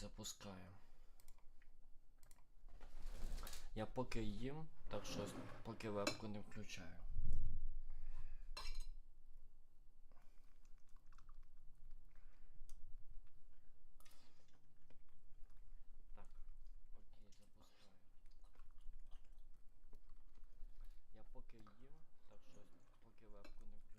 запускаємо. Я поки їм, так що поки вебку не включаю.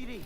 SPD.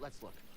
Let's look.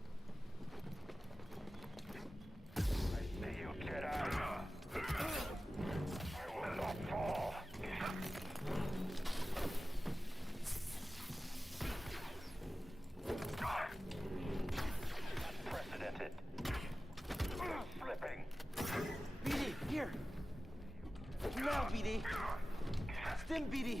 Kesin biri.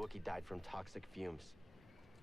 Wookiee died from toxic fumes.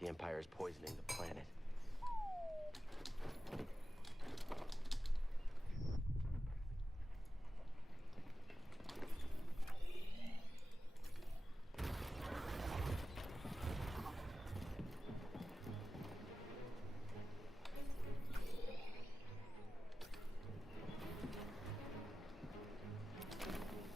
The Empire is poisoning the planet.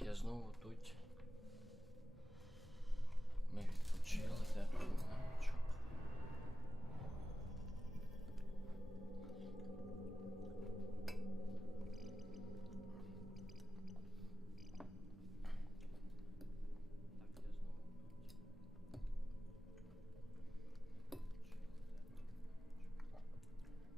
Я знову тут.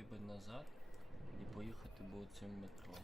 Піти би назад і поїхати би цим метро.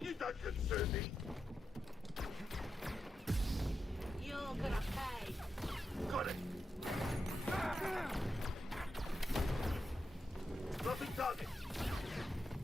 You don't concern me.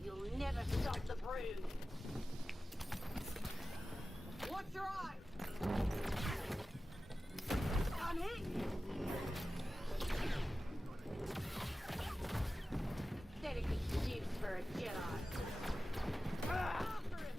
You'll never stop the brood. Watch your eyes. I'm hit. Pathetic excuse for a Jedi. After him.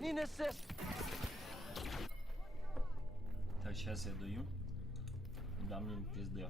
Need an assist. Так, сейчас я даю. Дам їм пізди.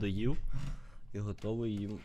Доїв і готовий їм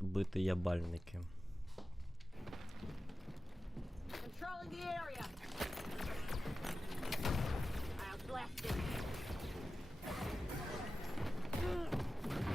бити ябальники.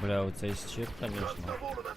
Бля, оцей щит, конечно.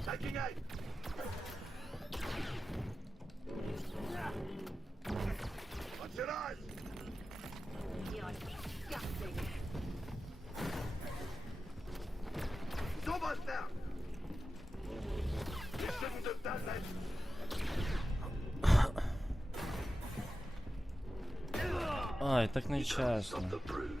Так нечесно. Stop.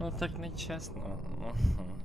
Ну так нечесно.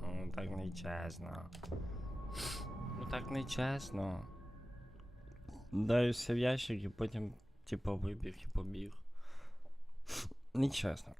Ну так нечесно. Ну так нечесно. Даюся в ящик і потім, типа, вибіг і побіг. Нечесно.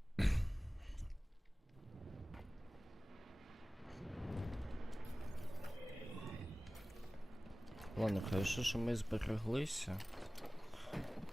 Ладно, хорошо, що ми збереглися.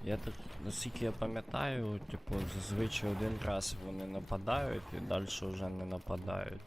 Я так, наскільки я пам'ятаю, типу, зазвичай один раз вони нападають і далі вже не нападають.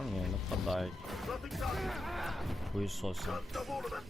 О ні, нападають. Nothing done. Хуїсоси. Can't stop all of them.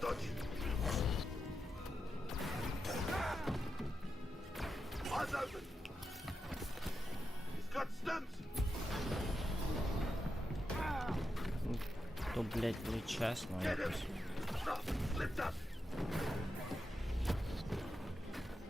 Dodge. Eyes open. He's got stumps. То, блять, нечесно Get him. якось.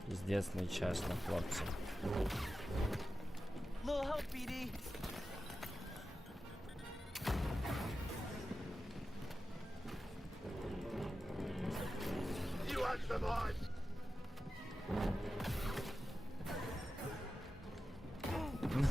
Піздець нечесно, хлопці.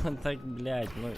Ну так, блять, ну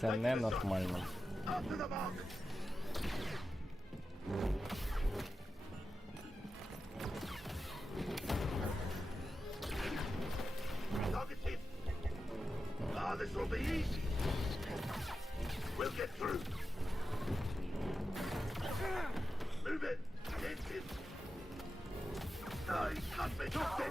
це ненормально. After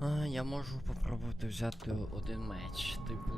А, я можу попробувати взяти один меч, типу.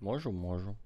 Можу, можу.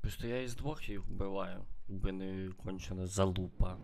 Просто я із двох їх вбиваю, якби не кончена залупа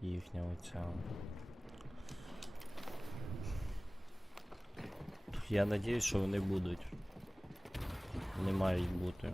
їхня оця. Я надіюсь, що вони будуть. Вони мають бути.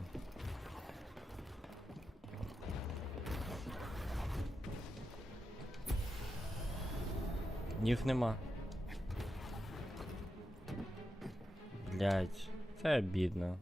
Їх нема. Блять, це обідно.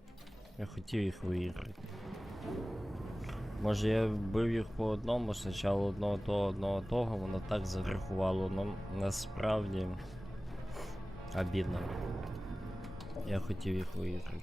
Я хотів їх виіграти. Може я вбив їх по одному, спочатку одного того, одного того, воно так зарахувало, но насправді обідно. Я хотів їх виіграти.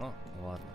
Ну, ладно.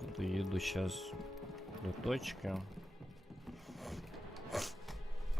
Тут їду зараз до точки.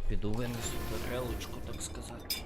Піду винесу тарелочку, так сказати.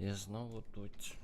Я знову тут.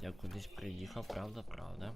Я кудись приїхав, правда, правда.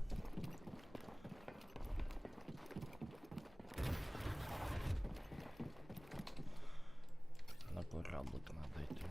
На кораблик надо йти.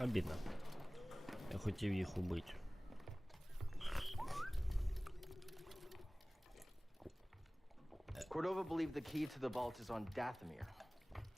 Обідно. Я хотів їх убити. Cordova believed the key to the vault is on Dathomir.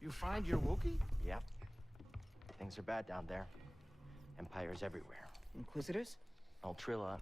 You find your Wookiee? Yep. Things are bad down there. Empires everywhere. Inquisitors? Altrilla,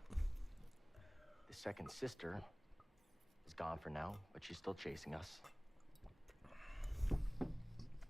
the second sister, is gone for now, but she's still chasing us.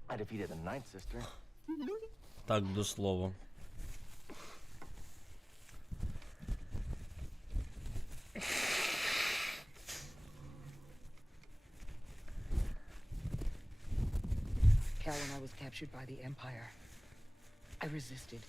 I defeated the ninth sister. Так, до слова. And I was captured by the Empire. I resisted.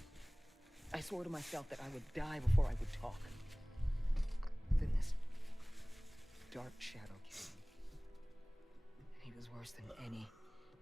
I swore to myself that I would die before I would talk. Then this dark shadow came. And he was worse than any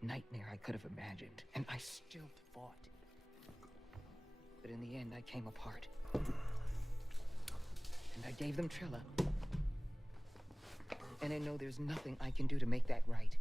nightmare I could have imagined. And I still fought. But in the end, I came apart. And I gave them Trilla. And I know there's nothing I can do to make that right.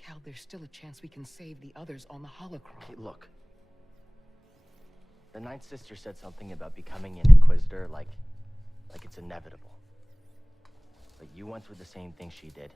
But Cal, there's still a chance we can save the others on the holocron. Hey, look. The ninth sister said something about becoming an inquisitor like like it's inevitable. But you went through the same thing she did,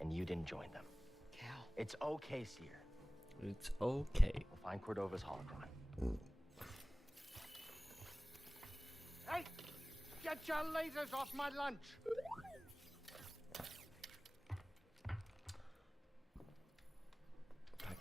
and you didn't join them. Cal, It's okay, Seer. It's okay. We'll find Cordova's holocron. Hey! Get your lasers off my lunch!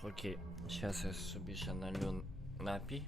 Окей. сейчас я собі ще напій.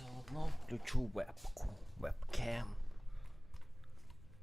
заодно включу вебку. Вебкем.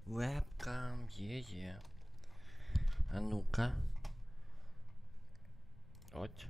Вебкам, є-є. А ну-ка. От.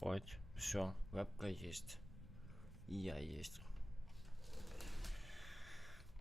От. Все, вебка есть. И я есть.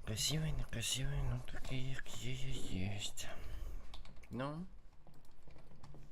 Красивый, некрасивый, но такий, як є, є, єсть. Ну.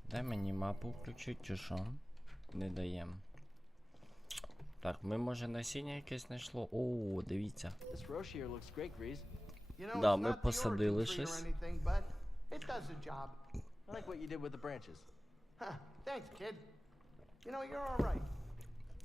Дай мені мапу включити, чи що? Не даєм. Так, ми може насіння якесь знайшло. О, дивіться. Да, ми посадили щось.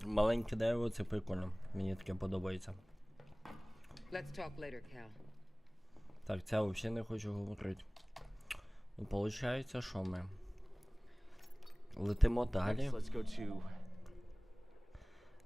Маленьке дерево, це прикольно. Мені таке подобається. let's talk later, Cal. Так, це взагалі не хочу говорити. Ну, виходить, що ми. Летимо далі. Let's go to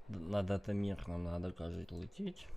На датамір нам треба, кажуть, летіть.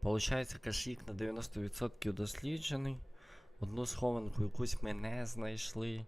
Получається, кашік на 90% досліджений. Одну схованку якусь ми не знайшли.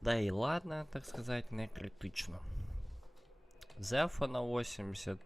Да і ладно, так сказати, не критично. Зефа на 80.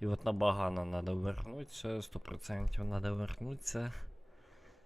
І от на Багана треба вернутися, 100% треба вернутися.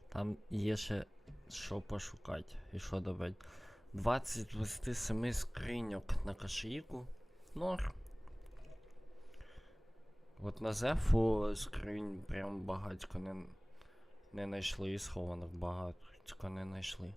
Там є ще що пошукати і що добавити. 20 з 27 скриньок на кашіку. Норм. От на Зефу скринь прям багатько не, не знайшли і схованок багатько не знайшли.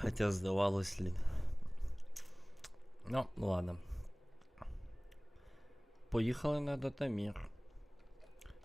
Хоча здавалось ли. Ну, ладно. Поїхали на Датамір.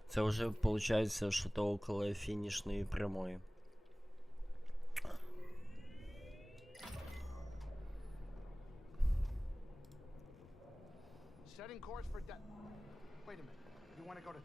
Це вже виходить, що то около фінішної прямої.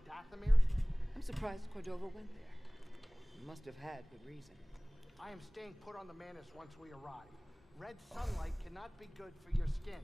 Dathomir? I'm surprised Cordova went there. He must have had good reason. I am staying put on the Manus once we arrive. Red sunlight cannot be good for your skin.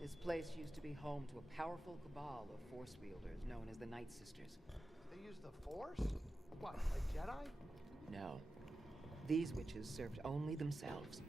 This place used to be home to a powerful cabal of force wielders known as the Night Sisters. They use the Force? What, like Jedi? No. These witches served only themselves.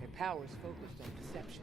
Their powers focused on deception,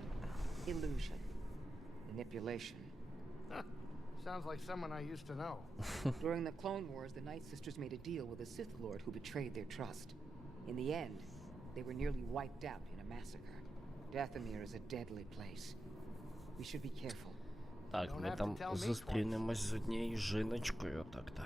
illusion, manipulation. Sounds like someone I used to know. During the Clone Wars, the Night Sisters made a deal with a Sith Lord who betrayed their trust. In the end, they were nearly wiped out in a massacre. Dathomir is a deadly place. We should be careful. Так, Don't ми have to там tell me зустрінемось з однією жіночкою, так-то.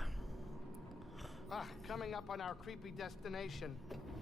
Ah, coming up on our creepy destination.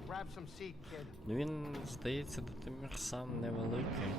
Grab some seat, kid. Ну він, здається, Датамір сам невеликий.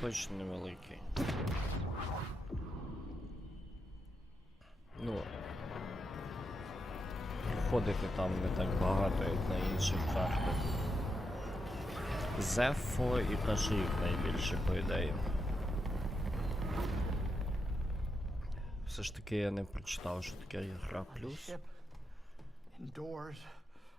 Точно невеликий. Ну. Ходити там не так багато, як на інших картах. Зефо і Кажик найбільше, по ідеї. Все ж таки я не прочитав, що таке гра плюс.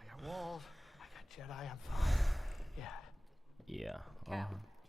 I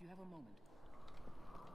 got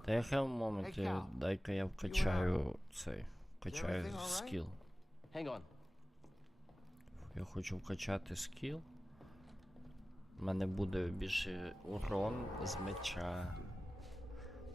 Та я хай момент, Hey, дай-ка я вкачаю цей. Вкачаю скіл. Я хочу вкачати скіл. У мене буде більше урон з меча.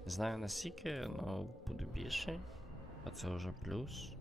Не знаю наскільки, але буде більше. А це вже плюс.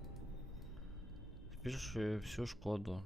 Збільшує всю шкоду.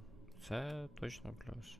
Це точно плюс.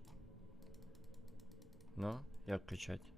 Ну, як качати?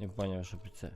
Не поняв, щоб це.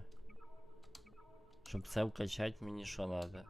Щоб це вкачати мені що надо?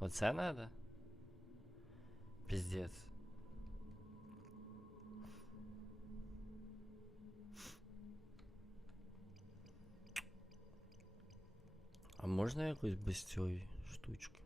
Оце надо? Пиздец. А можна якось без цієї штучки?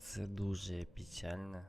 Це дуже печально.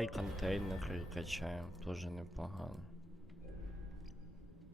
Давай контейнери качаємо, теж непогано.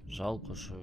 Жалко, що.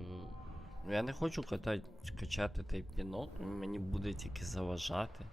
Я не хочу катати, качати той пінок, мені буде тільки заважати.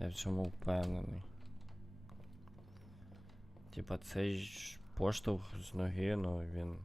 Я в цьому впевнений. Типа цей ж поштовх з ноги, ну він.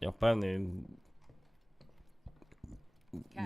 Я впевнений, він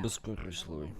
безкорисливий.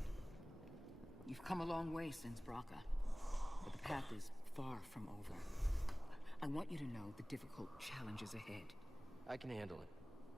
You've come a long way since Braca, but the path is far from over. I want you to know the difficult challenges ahead. I can handle it.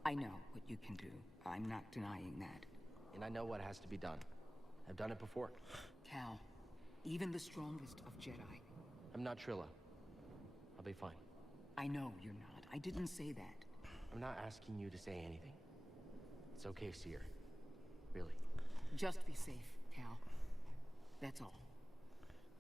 I know what you can do. I'm not denying that. And I know what has to be done. I've done it before. Cal, even the strongest of Jedi. I'm not Trilla. I'll be fine. I know you're not. I didn't say that. I'm not asking you to say anything. It's okay, Seer. Really. Just be safe, Cal. That's all.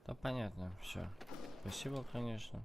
Та понятно, все. Спасибо, конечно.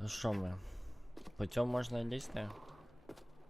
Ну ми? По цьому можна лізти?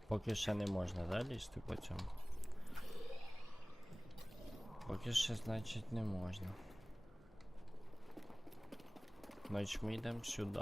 Поки ще не можна, да, лізти цьому? Поки ще, значить, не можна. Значить, ми йдемо сюди.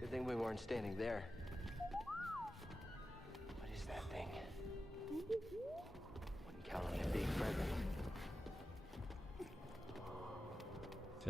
Good thing we weren't standing there.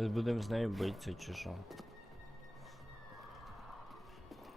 Зараз будемо з нею битися чи що?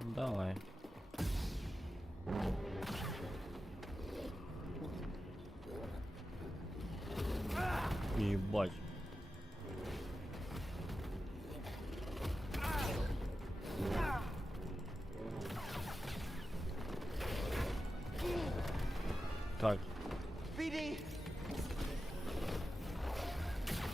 Давай.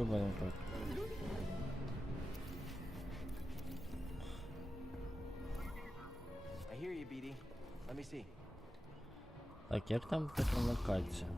Ёбаный рот. Так, як там така локація?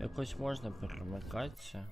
Якось можна перемикатися.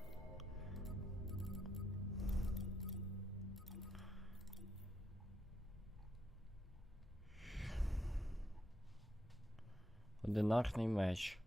Одинарний меч.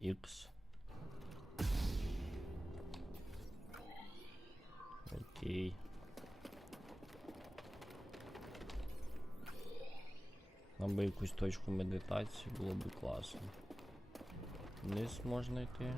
Ікс. Окей. Нам би якусь точку медитації було б класно. Вниз можна йти.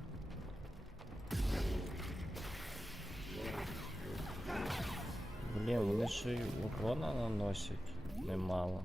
Блін, вони ще й урона наносять немало.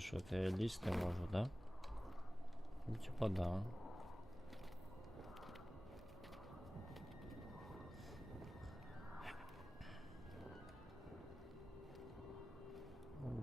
що, ти я лізти не можу, да? Ну, типа да.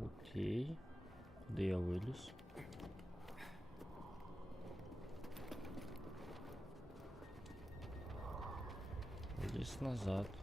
Окей. Куди я виліз? Виліз назад.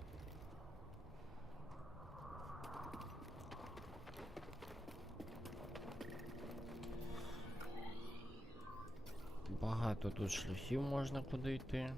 Багато тут шляхів можна куди йти.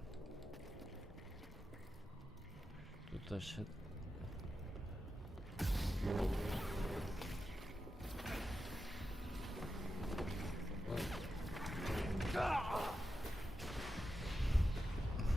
Тут аж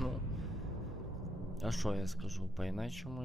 Ну. А що я скажу? По-іначому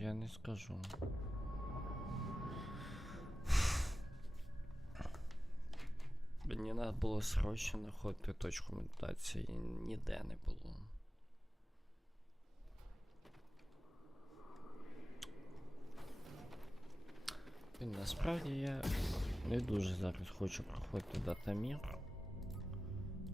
я не скажу. Мені було срочно знаходити точку медитації, ніде не було. Блін, Насправді я не дуже зараз хочу проходити датамір.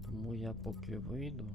Тому я поки вийду.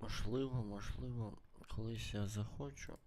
Можливо, можливо, колись я захочу.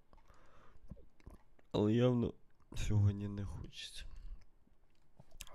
Але явно сьогодні не хочеться.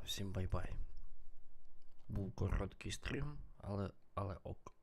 Всім бай-бай. Був короткий стрім, але, але ок.